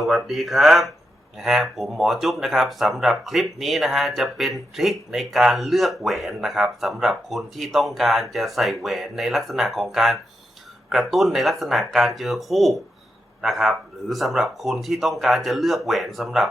สวัสดีครับนะฮะผมหมอจุ๊บนะครับสำหรับคลิปนี้นะฮะจะเป็นทริคในการเลือกแหวนนะครับสำหรับคนที่ต้องการจะใส่แหวนในลักษณะของการกระตุ้นในลักษณะการเจอคู่นะครับ หรือสำหรับคนที่ต้องการจะเลือกแหวนสำหรับ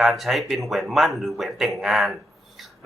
การใช้เป็นแหวนมั่นหรือแหวนแต่งงาน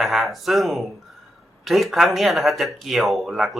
นะฮะซึ่ง ทริคครั้งนี้นะครับจะเกี่ยว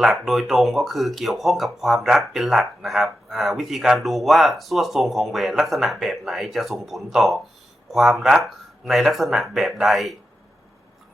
หลักๆ โดยตรงก็คือเกี่ยวข้องกับความรักเป็นหลักนะครับวิธีการดูว่าสวดทรงของแหวนลักษณะแบบไหนจะส่งผลต่อความรักในลักษณะแบบใด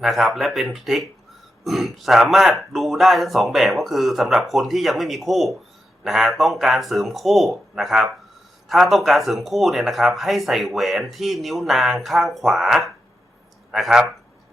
นะครับ และเป็นทริคสามารถดูได้ทั้งสองแบบก็คือสำหรับคนที่ยังไม่มีคู่นะฮะต้องการเสริมคู่นะครับ ถ้าต้องการเสริมคู่เนี่ยนะครับ ให้ใส่แหวนที่นิ้วนางข้างขวานะครับ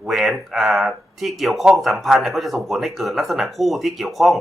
แหวนอ่าที่เกี่ยวข้องสัมพันธ์ก็จะส่งผลให้เกิดลักษณะคู่ที่เกี่ยวข้อง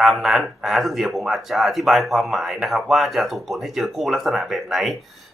ตามนั้นนะฮะซึ่งเดี๋ยวผมอาจจะอธิบายความหมายนะครับ ว่าจะส่งผลให้เจอคู่ลักษณะแบบไหน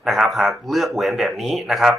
นะครับ หากเลือกแหวนแบบนี้นะครับ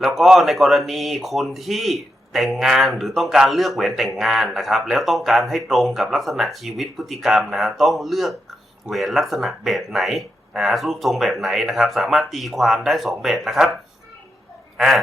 แล้วก็ในกรณีคนที่แต่งงานหรือต้องการเลือกแหวนแต่งงานนะครับ แล้วต้องการให้ตรงกับลักษณะชีวิตพฤติกรรมนะฮะต้องเลือกแหวนลักษณะแบบไหนนะฮะรูปทรงแบบไหนนะครับ สามารถตีความได้สองแบบนะครับอ่า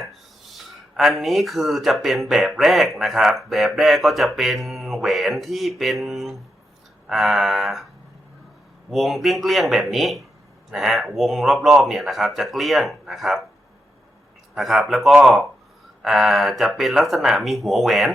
อันนี้คือจะเป็นแบบแรกนะครับ แบบแรกก็จะเป็นแหวนที่เป็นวงเกลี้ยงๆแบบนี้นะฮะวงรอบๆเนี่ยนะครับจะเกลี้ยงนะครับนะครับแล้วก็จะเป็นลักษณะมีหัวแหวน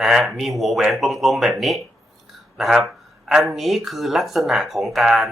นะฮะมีหัวแหวนกลมๆแบบนี้นะครับ อันนี้คือลักษณะของการ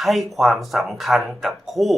ให้ความสำคัญกับคู่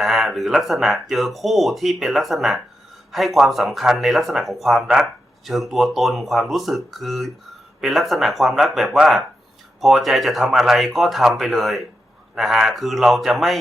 นะฮะหรือลักษณะเจอคู่ที่เป็นลักษณะ ให้ความสำคัญในลักษณะของความรัก เชิงตัวตนความรู้สึกคือ เป็นลักษณะความรักแบบว่า พอใจจะทำอะไรก็ทำไปเลยนะฮะคือเราจะไม่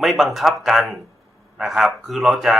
ไม่บังคับกันนะครับ คือเราจะ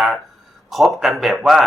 คบกันแบบว่า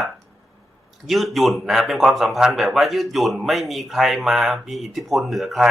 ยืดหยุ่นนะเป็นความสัมพันธ์แบบว่ายืดหยุ่นไม่มีใครมามีอิทธิพลเหนือใคร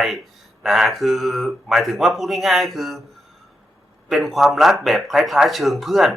นะฮะคือหมายถึงว่าพูดง่ายๆคือ เป็นความรักแบบคล้ายๆ เชิงเพื่อน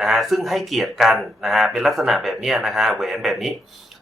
นะฮะซึ่งให้เกียรติกันนะฮะเป็นลักษณะแบบนี้นะฮะแหวนแบบนี้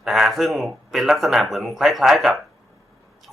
นะฮะซึ่งเป็นลักษณะเหมือนคล้ายๆกับ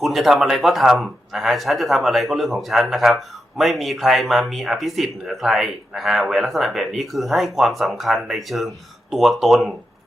คุณจะทำอะไรก็ทำนะฮะฉันจะทำอะไรก็เรื่องของฉันนะครับ ไม่มีใครมามีอภิสิทธิ์เหนือใครนะฮะแหวนลักษณะแบบนี้คือให้ความสำคัญในเชิงตัวตน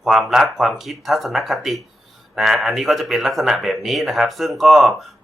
ความรักความคิดทัศนคตินะฮะอันนี้ก็จะเป็นลักษณะแบบนี้นะครับ ซึ่งก็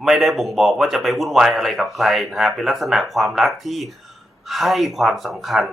ไม่ได้บ่งบอกว่าจะไปวุ่นวายอะไรกับใครนะฮะเป็นลักษณะความรักที่ให้ความสำคัญ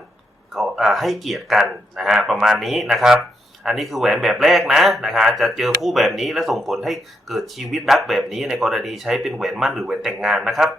เขาอ่าให้เกียรติกันนะฮะประมาณนี้นะครับ อันนี้คือแหวนแบบแรกนะนะคะจะเจอคู่แบบนี้และส่งผลให้เกิดชีวิตรักแบบนี้ในกรณีใช้เป็นแหวนมั่นหรือแหวนแต่งงานนะครับ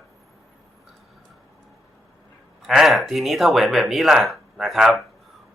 อ่าทีนี้ถ้าแหวนแบบนี้ล่ะนะครับ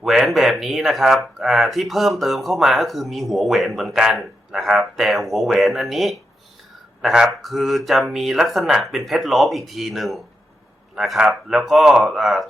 แหวนแบบนี้นะครับอ่าที่เพิ่มเติมเข้ามาก็คือมีหัวแหวนเหมือนกันนะครับ แต่หัวแหวนอันนี้นะครับ คือจะมีลักษณะเป็นเพชรล้อมอีกทีหนึ่ง นะครับ แล้วก็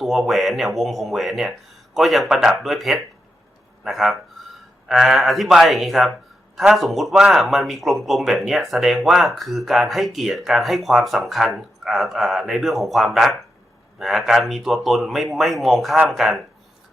ตัวแหวนเนี่ยวงของแหวนเนี่ยก็ยังประดับด้วยเพชรนะครับออธิบายอย่างนี้ครับ ถ้าสมมุติว่ามันมีกลมๆแบบนี้แสดงว่าคือการให้เกียรติการให้ความสำคัญในเรื่องของความรักนะการมีตัวตนไม่ไม่มองข้ามกัน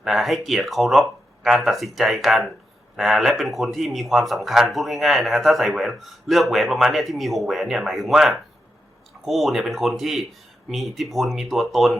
นะให้เกียรติเคารพการตัดสินใจกันนะและเป็นคนที่มีความสำคัญพูดง่ายๆนะครับถ้าใส่แหวนเลือกแหวนประมาณนี้ที่มีหัวแหวนเนี่ยหมายถึงว่าคู่เนี่ยเป็นคนที่ มีอิทธิพลมีตัวตน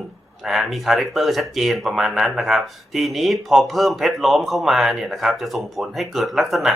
นะมีคาแรคเตอร์ชัดเจนประมาณนั้นนะครับ ทีนี้พอเพิ่มเพชรล้อมเข้ามาเนี่ยนะครับจะส่งผลให้เกิดลักษณะ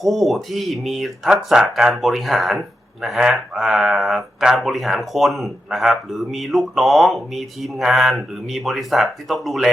คู่ที่มีทักษะการบริหารนะฮะการบริหารคนนะครับ หรือมีลูกน้องมีทีมงาน หรือมีบริษัทที่ต้องดูแล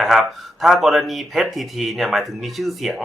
นะครับ ถ้ากรณีเพชรทีทีเนี่ยหมายถึงมีชื่อเสียง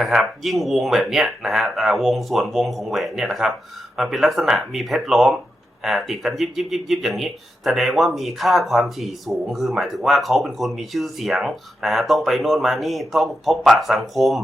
นะครับ ยิ่งวงแบบเนี้ยนะฮะวงส่วนวงของแหวนเนี่ยนะครับ มันเป็นลักษณะมีเพชรล้อม อ่าติดกันยิบยิบยิบยิบอย่างนี้ แสดงว่ามีค่าความถี่สูง คือหมายถึงว่าเขาเป็นคนมีชื่อเสียงนะฮะต้องไปโน่นมานี่ต้องพบปะสังคม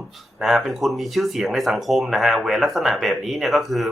นะฮะเป็นคนมีชื่อเสียงในสังคมนะฮะแหวนลักษณะแบบนี้เนี่ยก็คือ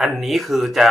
อันนี้คือจะ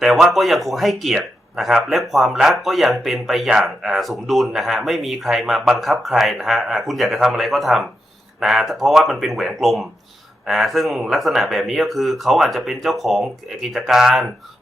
แต่ว่าก็ยังคงให้เกียรตินะครับและความรักก็ยังเป็นไปอย่างสมดุลนะฮะไม่มีใครมาบังคับใครนะฮะคุณอยากจะทำอะไรก็ทำนะเพราะว่ามันเป็นแหวนกลม นะซึ่งลักษณะแบบนี้ก็คือเขาอาจจะเป็นเจ้าของกิจการ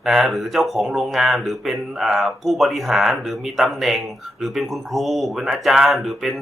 นะหรือเจ้าของโรงงานหรือเป็นอ่าผู้บริหารหรือมีตำแหน่ง หรือเป็นคุณครู เป็นอาจารย์ หรือเป็น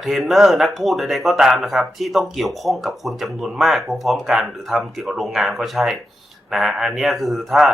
เทรนเนอร์นักพูดใดๆก็ตามนะครับ ที่ต้องเกี่ยวข้องกับคนจำนวนมากพร้อมๆกัน หรือทำเกี่ยวกับโรงงานก็ใช่นะฮะอันนี้คือถ้า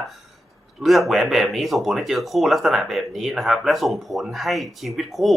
เลือกแหวนแบบนี้ส่งผลให้เจอคู่ลักษณะแบบนี้นะครับ และส่งผลให้ชีวิตคู่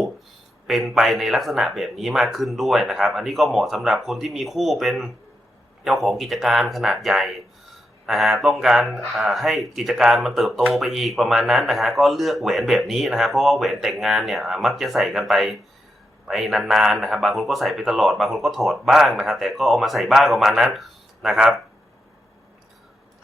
เป็นไปในลักษณะแบบนี้มากขึ้นด้วยนะครับ อันนี้ก็เหมาะสำหรับคนที่มีคู่เป็น เจ้าของกิจการขนาดใหญ่นะฮะต้องการให้กิจการมันเติบโตไปอีกประมาณนั้นนะฮะก็เลือกแหวนแบบนี้นะฮะเพราะว่าแหวนแต่งงานเนี่ยมักจะใส่กันไปไปนานๆนะครับบางคนก็ใส่ไปตลอด บางคนก็ถอดบ้างนะครับแต่ก็เอามาใส่บ้างประมาณนั้นนะครับ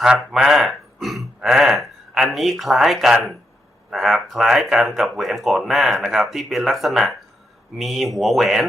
ถัดมาอ่าอันนี้คล้ายกันนะครับ คล้ายกันกับแหวนก่อนหน้านะครับ ที่เป็นลักษณะมีหัวแหวน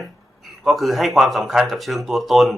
ก็คือให้ความสำคัญกับเชิงตัวตน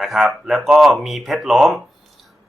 นะครับ แล้วก็มีเพชรล้อม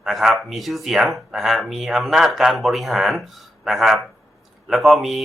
นะครับ มีชื่อเสียงนะฮะ มีอำนาจการบริหารนะครับ แล้วก็มี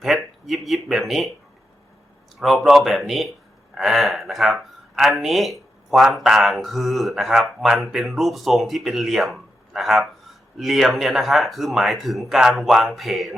เพชรยิบยิบแบบนี้ รอบๆแบบนี้อ่านะครับ อันนี้ความต่างคือนะครับ มันเป็นรูปทรงที่เป็นเหลี่ยมนะครับ เหลี่ยมเนี่ยนะฮะคือหมายถึงการวางแผน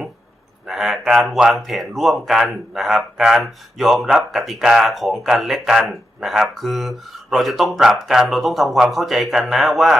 นะฮะการวางแผนร่วมกันนะครับ การยอมรับกติกาของกันและกันนะครับ คือเราจะต้องปรับกันเราต้องทำความเข้าใจกันนะว่า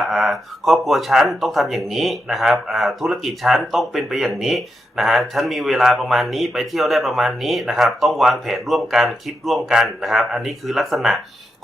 ครอบครัวฉันต้องทำอย่างนี้นะครับธุรกิจฉันต้องเป็นไปอย่างนี้นะฮะฉันมีเวลาประมาณนี้ไปเที่ยวได้ประมาณนี้นะครับ ต้องวางแผนร่วมกันคิดร่วมกันนะครับ อันนี้คือลักษณะ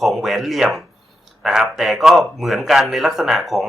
ของแหวนเหลี่ยมนะครับ แต่ก็เหมือนกันในลักษณะของ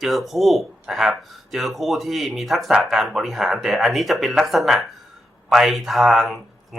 เจอคู่นะครับ เจอคู่ที่มีทักษะการบริหาร แต่อันนี้จะเป็นลักษณะไปทาง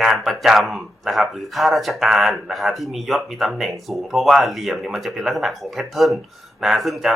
งานประจำนะครับ หรือข้าราชการนะฮะที่มียศมีตำแหน่งสูง เพราะว่าเหลี่ยมเนี่ยมันจะเป็นลักษณะของแพทเทิร์นนะซึ่งจะ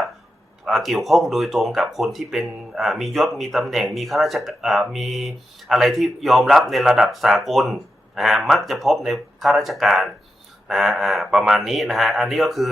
เกี่ยวข้องโดยตรงกับคนที่เป็นมียศมีตำแหน่งมีข้าราชการมีอะไรที่ยอมรับในระดับสากลนะฮะมักจะพบในข้าราชการนะฮะประมาณนี้นะฮะอันนี้ก็คือ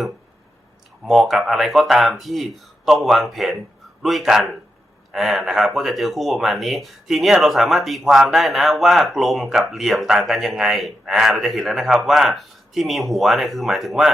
เหมาะกับอะไรก็ตามที่ ต้องวางแผนด้วยกันอ่านะครับก็จะเจอคู่ประมาณนี้ ทีนี้เราสามารถตีความได้นะว่ากลมกับเหลี่ยมต่างกันยังไงอ่าเราจะเห็นแล้วนะครับว่าที่มีหัวเนี่ยคือหมายถึงว่า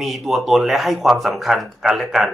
มีตัวตนและให้ความสำคัญกันและกัน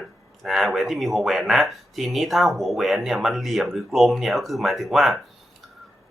นะแหวนที่มีหัวแหวนนะ ทีนี้ถ้าหัวแหวนเนี่ยมันเหลี่ยมหรือกลมเนี่ยก็คือหมายถึงว่า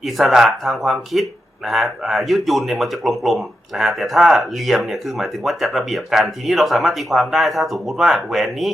อิสระทางความคิด นะฮะยืดยุ่นเนี่ยมันจะกลมๆนะฮะแต่ถ้าเหลี่ยมเนี่ยคือหมายถึงว่าจัดระเบียบกัน ทีนี้เราสามารถตีความได้ถ้าสมมุติว่าแหวนนี้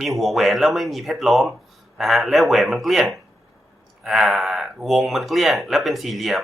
มีหัวแหวนแล้วไม่มีเพชรล้อมนะฮะและแหวนมันเกลี้ยงวงมันเกลี้ยง และเป็นสี่เหลี่ยม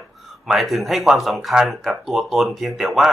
หมายถึงให้ความสำคัญกับตัวตน เพียงแต่ว่า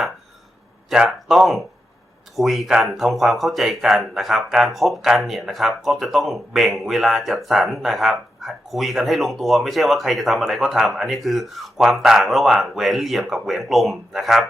จะต้องคุยกันทำความเข้าใจกันนะครับ การคบกันเนี่ยนะครับก็จะต้องแบ่งเวลาจัดสรรนะครับ คุยกันให้ลงตัว ไม่ใช่ว่าใครจะทำอะไรก็ทำอันนี้คือความต่างระหว่างแหวนเหลี่ยมกับแหวนกลมนะครับ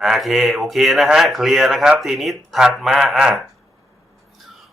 โอเคโอเคนะฮะเคลียร์นะครับ ทีนี้ถัดมาอะ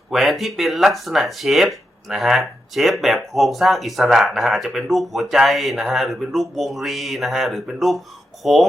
แหวนที่เป็นลักษณะเชฟนะฮะเชฟแบบโครงสร้างอิสระนะฮะอาจจะเป็นรูปหัวใจนะฮะหรือเป็นรูปวงรีนะฮะหรือเป็นรูปโค้ง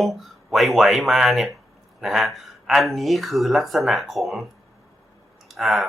ไหวๆมาเนี่ยนะฮะอันนี้คือลักษณะของอ่า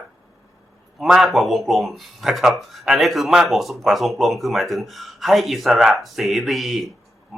มากกว่าวงกลมนะครับ อันนี้คือมากกว่ากว่าทรงกลมคือหมายถึงให้อิสระเสรี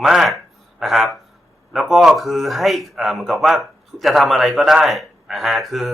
มากนะครับ แล้วก็คือให้เหมือนกับว่าจะทำอะไรก็ได้นะฮะคือ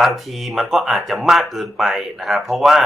บางทีมันก็อาจจะมากเกินไปนะครับเพราะว่า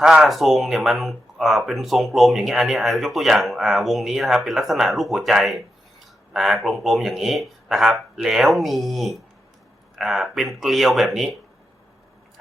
ถ้าทรงเนี่ยมันเป็นทรงกลมอย่างนี้อันนี้ยกตัวอย่างวงนี้นะครับเป็นลักษณะรูปหัวใจนะกลมๆอย่างนี้นะครับ แล้วมีเป็นเกลียวแบบนี้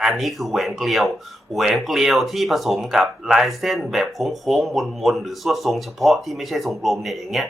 อันนี้คือแหวนเกลียว แหวนเกลียวที่ผสมกับลายเส้นแบบโค้งๆมนๆหรือสวดทรงเฉพาะที่ไม่ใช่ทรงกลมเนี่ยอย่างเงี้ย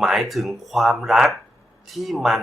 หมายถึงความรักที่มัน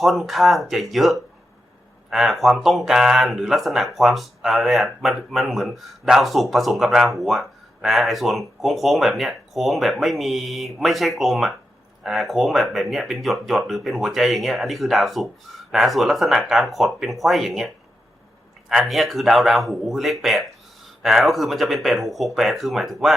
ค่อนข้างจะเยอะอ่าความต้องการหรือลักษณะความอะไรอะมันมันเหมือนดาวศุกร์ผสมกับราหูอะนะไอ้ส่วนโค้งๆแบบเนี้ยโค้งแบบไม่มีไม่ใช่กลมอะ โค้งแบบแบบเนี้ยเป็นหยดหยดหรือเป็นหัวใจอย่างเงี้ย อันนี้คือดาวศุกร์นะส่วนลักษณะการขดเป็นไขว้อย่างเงี้ย อันนี้คือดาวราหูคือเลขแปดนะก็คือมันจะเป็นแปดหกหกแปดคือหมายถึงว่า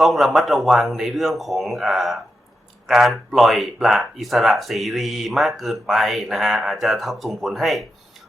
ต้องระมัดระวังในเรื่องของอ่าการปล่อยปละอิสระเสรีมากเกินไปนะฮะอาจจะส่งผลให้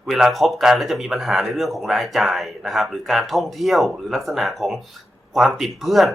เวลาคบกันแล้วจะมีปัญหาในเรื่องของรายจ่ายนะครับ หรือการท่องเที่ยวหรือลักษณะของ ความติดเพื่อน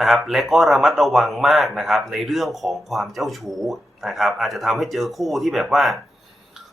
นะครับ และก็ระมัดระวังมากนะครับ ในเรื่องของความเจ้าชู้นะครับ อาจจะทำให้เจอคู่ที่แบบว่า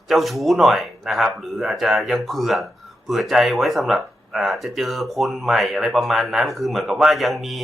เจ้าชู้หน่อยนะครับ หรืออาจจะยังเผื่อเผื่อใจไว้สำหรับจะเจอคนใหม่อะไรประมาณนั้น คือเหมือนกับว่ายังมี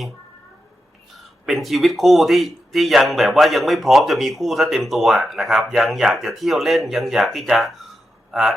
เป็นชีวิตคู่ที่ที่ยังแบบว่ายังไม่พร้อมจะมีคู่ซะเต็มตัวนะครับ ยังอยากจะเที่ยวเล่นยังอยากที่จะ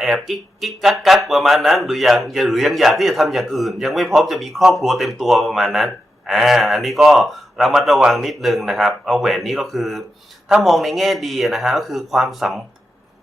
แอบกิ๊กกิ๊กกักกักประมาณนั้น หรือยังหรือยังอยากที่จะทำอย่างอื่น ยังไม่พร้อมจะมีครอบครัวเต็มตัวประมาณนั้นอ่าอันนี้ก็ระมัดระวังนิดนึงนะครับ เอาแหวนนี้ก็คือ ถ้ามองในแง่ดีนะฮะก็คือความสัม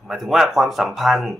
หมายถึงว่าความสัมพันธ์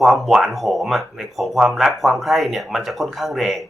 ความหวานหอมอะในของความรักความใคร่เนี่ยมันจะค่อนข้างแรง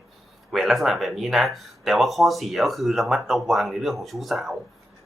แหวนลักษณะแบบนี้นะ แต่ว่าข้อเสียก็คือระมัดระวังในเรื่องของชู้สาว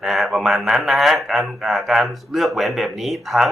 นะฮะประมาณนั้นนะฮะการการเลือกแหวนแบบนี้ทั้ง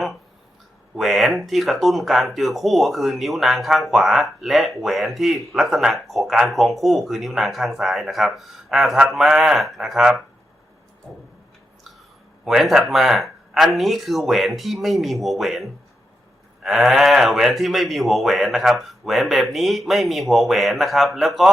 แหวนที่กระตุ้นการเจอคู่ก็คือนิ้วนางข้างขวา และแหวนที่ลักษณะของการครองคู่คือนิ้วนางข้างซ้ายนะครับอ่าถัดมานะครับ แหวนถัดมา อันนี้คือแหวนที่ไม่มีหัวแหวนอ่าแหวนที่ไม่มีหัวแหวนนะครับ แหวนแบบนี้ไม่มีหัวแหวนนะครับ แล้วก็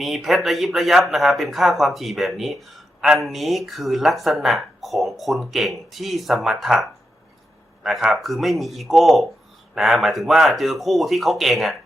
มีเพชรระยิบระยับนะครับเป็นค่าความถี่แบบนี้ อันนี้คือลักษณะของคนเก่งที่สมถะ นะครับคือไม่มีอีโก้นะหมายถึงว่าเจอคู่ที่เขาเก่งอะ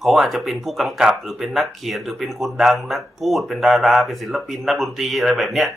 เขาอาจจะเป็นผู้กำกับหรือเป็นนักเขียนหรือเป็นคนดังนักพูดเป็นดาราเป็นศิลปิน นักดนตรีอะไรแบบเนี้ย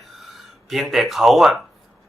เพียงแต่เขาอะ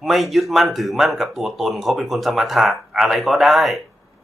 ไม่ยึดมั่นถือมั่นกับตัวตนเขาเป็นคนสมถะอะไรก็ได้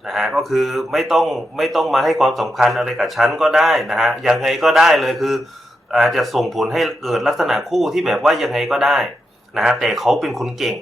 นะฮะก็คือไม่ต้องไม่ต้องมาให้ความสำคัญอะไรกับฉันก็ได้นะฮะยังไงก็ได้เลยคืออาจจะส่งผลให้เกิดลักษณะคู่ที่แบบว่ายังไงก็ได้นะฮะแต่เขาเป็นคนเก่ง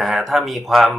นะฮะถ้ามีความ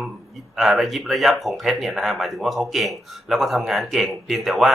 ระยิบระยับของเพชรเนี่ยนะฮะหมายถึงว่าเขาเก่ง แล้วก็ทำงานเก่ง เพียงแต่ว่า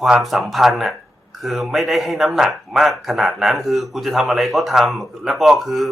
ความสัมพันธ์น่ะคือไม่ได้ให้น้ำหนักมากขนาดนั้น คือกูจะทำอะไรก็ทำแล้วก็คือ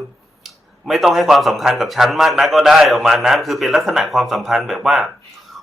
ไม่ต้องให้ความสำคัญกับฉันมากนักก็ได้ประมาณนั้น คือเป็นลักษณะความสัมพันธ์แบบว่า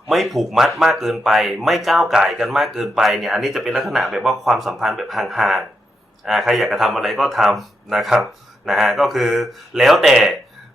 ไม่ผูกมัดมากเกินไป ไม่ก้าวไก่กันมากเกินไปเนี่ย อันนี้จะเป็นลักษณะแบบว่าความสัมพันธ์แบบห่างๆอ่าใครอยากจะทำอะไรก็ทำนะครับนะฮะก็คือแล้วแต่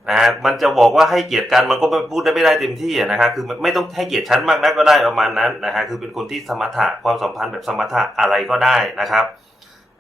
นะฮะมันจะบอกว่าให้เกียรติกันมันก็ไม่พูดได้ไม่ได้เต็มที่อะนะฮะคือไม่ต้องให้เกียรติฉันมากนักก็ได้ประมาณนั้นนะฮะคือเป็นคนที่สมถะความสัมพันธ์แบบสมถะอะไรก็ได้นะครับ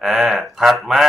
อ่าถัดมา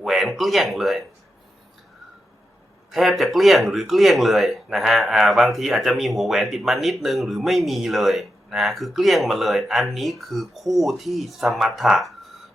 แหวนเกลี้ยงเลย แทบจะเกลี้ยงหรือเกลี้ยงเลยนะฮะอ่าบางทีอาจจะมีหัวแหวนติดมานิดนึงหรือไม่มีเลยนะคือเกลี้ยงมาเลย อันนี้คือคู่ที่สมถะ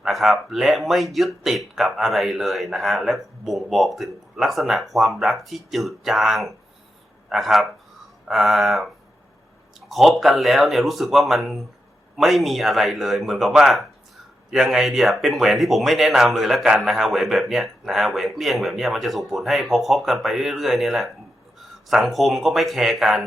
นะครับ และไม่ยึดติดกับอะไรเลยนะฮะ และบ่งบอกถึงลักษณะความรักที่จืดจางนะครับคบกันแล้วเนี่ยรู้สึกว่ามันไม่มีอะไรเลย เหมือนกับว่ายังไงเดียเป็นแหวนที่ผมไม่แนะนำเลยแล้วกันนะฮะแหวนแบบเนี้ยนะฮะแหวนเกลี้ยงแบบเนี้ยมันจะส่งผลให้พอคบกันไปเรื่อยๆเนี่ยแหละ สังคมก็ไม่แคร์กัน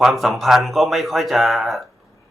ความสัมพันธ์ก็ไม่ค่อยจะ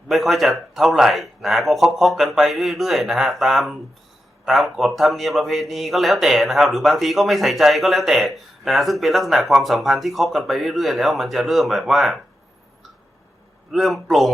ไม่ค่อยจะเท่าไหร่นะก็คบคบกันไปเรื่อยๆนะฮะตามตามกฎธรรมเนียมประเพณีก็แล้วแต่นะครับ หรือบางทีก็ไม่ใส่ใจก็แล้วแต่นะฮะซึ่งเป็นลักษณะความสัมพันธ์ที่คบกันไปเรื่อยๆ แล้ว มันจะเริ่มแบบว่า เริ่มปลง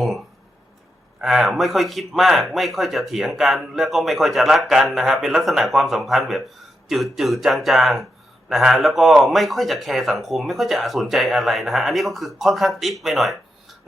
อ่าไม่ค่อยคิดมาก ไม่ค่อยจะเถียงกัน แล้วก็ไม่ค่อยจะรักกันนะฮะเป็นลักษณะความสัมพันธ์แบบจืดจืดจางๆนะฮะแล้วก็ไม่ค่อยจะแคร์สังคม ไม่ค่อยจะสนใจอะไรนะฮะอันนี้ก็คือค่อนข้างติดไปหน่อย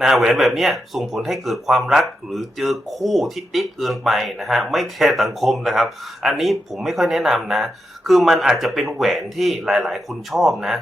นะแหวนแบบนี้ส่งผลให้เกิดความรักหรือเจอคู่ที่ติดเกินไปนะฮะไม่แคร์สังคมนะครับ อันนี้ผมไม่ค่อยแนะนำนะ คือมันอาจจะเป็นแหวนที่หลาย ๆ คนชอบนะ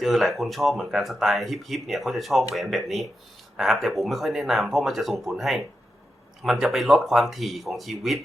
เจอหลายคนชอบเหมือนกันสไตล์ฮิปฮิปเนี่ยเขาจะชอบแหวนแบบนี้นะครับแต่ผมไม่ค่อยแนะนำเพราะมันจะส่งผลให้ มันจะไปลดความถี่ของชีวิต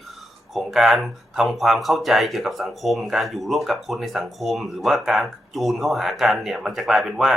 ของการทำความเข้าใจเกี่ยวกับสังคม การอยู่ร่วมกับคนในสังคม หรือว่าการจูนเข้าหากันเนี่ยมันจะกลายเป็นว่า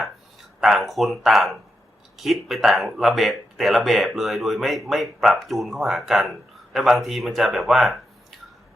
ต่างคนต่าง คิดไปแต่งระเบียบแต่ละแบบเลยโดยไม่ไม่ปรับจูนเข้าหากัน และบางทีมันจะแบบว่า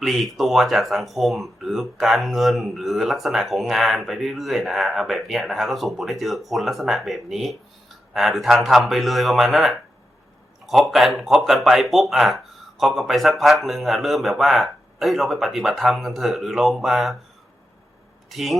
ปลีกตัวจากสังคมหรือการเงินหรือลักษณะของงานไปเรื่อยๆนะฮะแบบเนี้ยนะฮะก็ส่งผลให้เจอคนลักษณะแบบนี้อ่าหรือทางทำไปเลยประมาณนั้นอะคบกันคบกันไปปุ๊บอะคบกันไปสักพักหนึ่งอะเริ่มแบบว่า เอ้ยเราไปปฏิบัติธรรมกันเถอะหรือเรามาทิ้ง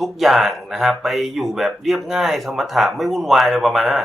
ทุกอย่างนะครับไปอยู่แบบเรียบง่ายสมถะไม่วุ่นวายอะไรประมาณนั้น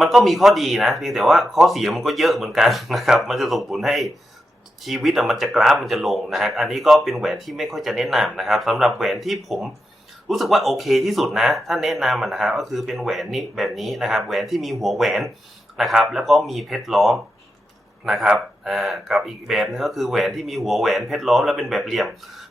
มันก็มีข้อดีนะเพียงแต่ว่าข้อเสียมันก็เยอะเหมือนกันนะครับ มันจะส่งผลให้ชีวิตอะมันจะกราฟมันจะลงนะฮะอันนี้ก็เป็นแหวนที่ไม่ค่อยจะแนะนำนะครับสำหรับแหวนที่ผมรู้สึกว่าโอเคที่สุดนะถ้าแนะนำมันนะครับก็คือเป็นแหวนนี้แบบนี้นะครับ แหวนที่มีหัวแหวนนะครับ แล้วก็มีเพชรล้อมนะครับอ่ากับอีกแบบนึงก็คือแหวนที่มีหัวแหวนเพชรล้อมแล้วเป็นแบบเหลี่ยม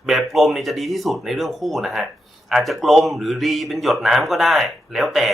แบบกลมเนี่ยจะดีที่สุดในเรื่องคู่นะฮะ อาจจะกลมหรือรีเป็นหยดน้ำก็ได้ แล้วแต่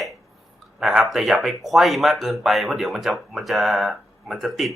นะครับ แต่อย่าไปไขว้มากเกินไปเพราะเดี๋ยวมันจะมันจะมันจะติด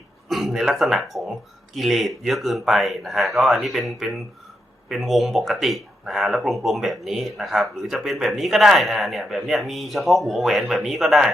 ในลักษณะของกิเลสเยอะเกินไปนะฮะก็อันนี้เป็นเป็นเป็นวงปกตินะฮะแล้วกลมๆแบบนี้นะครับ หรือจะเป็นแบบนี้ก็ได้นะเนี่ยแบบเนี้ยมีเฉพาะหัวแหวนแบบนี้ก็ได้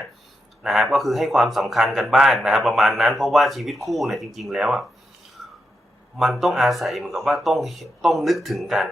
นะครับก็คือให้ความสำคัญกันบ้างนะครับ ประมาณนั้นเพราะว่าชีวิตคู่เนี่ยจริง ๆ แล้วอะมันต้องอาศัยเหมือนกับว่าต้องต้องนึกถึงกัน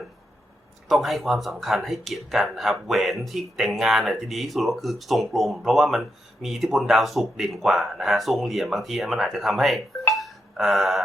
ต้องให้ความสำคัญให้เกียรติกันนะครับแหวนที่แต่งงานเนี่ยจะดีที่สุดก็คือทรงกลม เพราะว่ามันมีอิทธิพลดาวศุกร์เด่นกว่านะฮะทรงเหลี่ยมบางทีมันอาจจะทำให้อ่า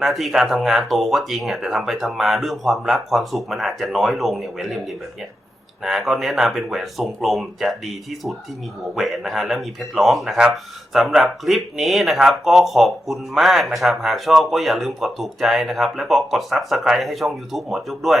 หน้าที่การทำงานโตก็จริงอะแต่ทำไปทำมาเรื่องความรักความสุขมันอาจจะน้อยลงเนี่ยแหวนเหลี่ยมๆแบบเนี้ยนะก็แนะนำเป็นแหวนทรงกลมจะดีที่สุดที่มีหัวแหวนนะฮะและมีเพชรล้อมนะครับสำหรับคลิปนี้นะครับก็ขอบคุณมากนะครับ หากชอบก็อย่าลืมกดถูกใจนะครับ แล้วก็กด Subscribe ให้ช่อง YouTube หมอจุ๊บด้วย